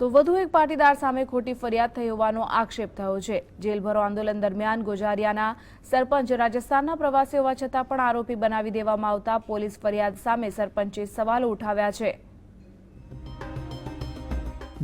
તો વધુ એક પાટીદાર સામે ખોટી ફરિયાદ થઈ હોવાનો આક્ષેપ થયો છે. જેલભરો આંદોલન દરમિયાન ગોજારિયાના સરપંચ રાજસ્થાનના પ્રવાસી હોવા છતાં પણ આરોપી બનાવી દેવામાં આવતા પોલીસ ફરિયાદ સામે સરપંચે સવાલો ઉઠાવ્યા છે.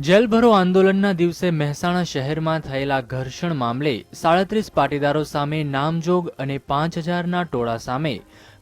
જેલભરો આંદોલનના દિવસે મહેસાણા શહેરમાં થયેલા ઘર્ષણ મામલે સાડત્રીસ પાટીદારો સામે નામજોગ અને પાંચ હજારના ટોળા સામે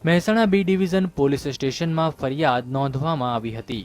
મહેસાણા બી ડિવિઝન પોલીસ સ્ટેશનમાં ફરિયાદ નોંધવામાં આવી હતી.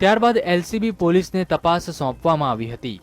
ત્યારબાદ એલસીબી પોલીસને તપાસ સોંપવામાં આવી હતી.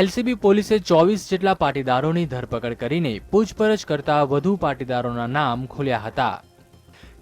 એલસીબી પોલીસે ચોવીસ જેટલા પાટીદારોની ધરપકડ કરીને પૂછપરછ કરતા વધુ પાટીદારોના નામ ખોલ્યા હતા.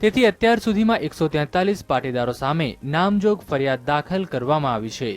તેથી અત્યાર સુધીમાં એકસો તેતાલીસ પાટીદારો સામે નામજોગ ફરિયાદ દાખલ કરવામાં આવી છે.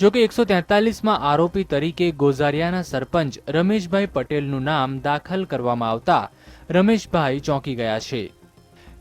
જોકે એકસો તેતાલીસમાં આરોપી તરીકે ગોઝારિયાના સરપંચ રમેશભાઈ પટેલનું નામ દાખલ કરવામાં આવતા રમેશભાઈ ચોંકી ગયા છે.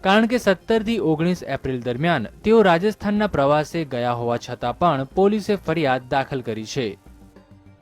કારણ કે સત્તરથી ઓગણીસ એપ્રિલ દરમિયાન તેઓ રાજસ્થાનના પ્રવાસે ગયા હોવા છતાં પણ પોલીસે ફરિયાદ દાખલ કરી છે.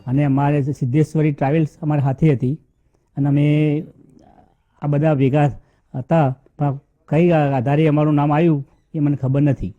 અને અમારે સિદ્ધેશ્વરી ટ્રાવેલ્સ અમારા હાથે હતી અને અમે આ બધા ભેગા હતા, પણ કઈ આધારે અમારું નામ આવ્યું એ મને ખબર નથી.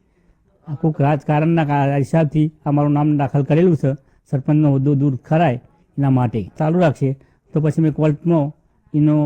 કોઈક રાજકારણના હિસાબથી અમારું નામ દાખલ કરેલું છે, સરપંચનો હોદ્દો દૂર કરાય એના માટે. ચાલુ રાખશે, તો પછી મેં કોર્ટમાં એનો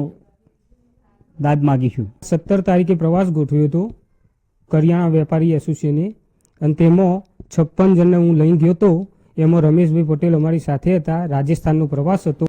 દાદ માગીશું સત્તર તારીખે પ્રવાસ ગોઠવ્યો હતો. કરિયાણા વેપારી એસોસિએશને. અને તેમાં છપ્પન જણને હું લઈ ગયો હતો. એમાં રમેશભાઈ પટેલ અમારી સાથે હતા. રાજસ્થાનનો પ્રવાસ હતો.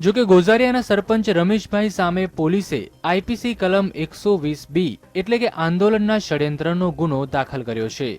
જોકે ગોઝારિયાના સરપંચ રમેશભાઈ સામે પોલીસે આઈપીસી કલમ એકસો વીસ બી એટલે કે આંદોલનના ષડયંત્રનો ગુનો દાખલ કર્યો છે.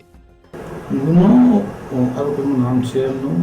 ગુનો આરોપીનું નામ છે એમનું.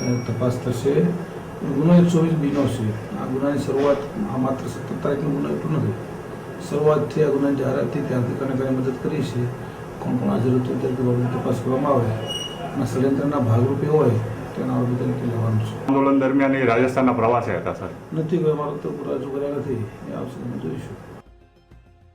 અને તપાસ થશે. ગુનો એકસો વીસ બીનો છે. આ ગુનાની શરૂઆત આ માત્ર સત્તર તારીખનો ગુનો એટલો નથી. શરૂઆતથી આ ગુનાની જાહેરાતથી ત્યાંથી કને કને મદદ કરી છે. કોણ કોણ હાજર હતું તે રીતે તપાસ કરવામાં આવે. અને ષડયંત્રના ભાગરૂપે હોય તેના આરોપી તરીકે લેવાનું છે. આંદોલન દરમિયાન એ રાજસ્થાનના પ્રવાસે હતા સર. નથી કોઈ અમારો તો રજૂ કર્યા નથી. એ આવશે અમે જોઈશું.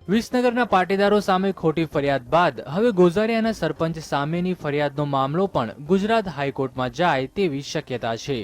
વિસનગરના પાટીદારો સામે ખોટી ફરિયાદ બાદ હવે ગોઝારિયાના સરપંચ સામેની ફરિયાદનો મામલો પણ ગુજરાત હાઈકોર્ટમાં જાય તેવી શક્યતા છે.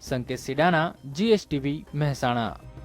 સંકેત સિડાના જીએસટીવી મહેસાણા.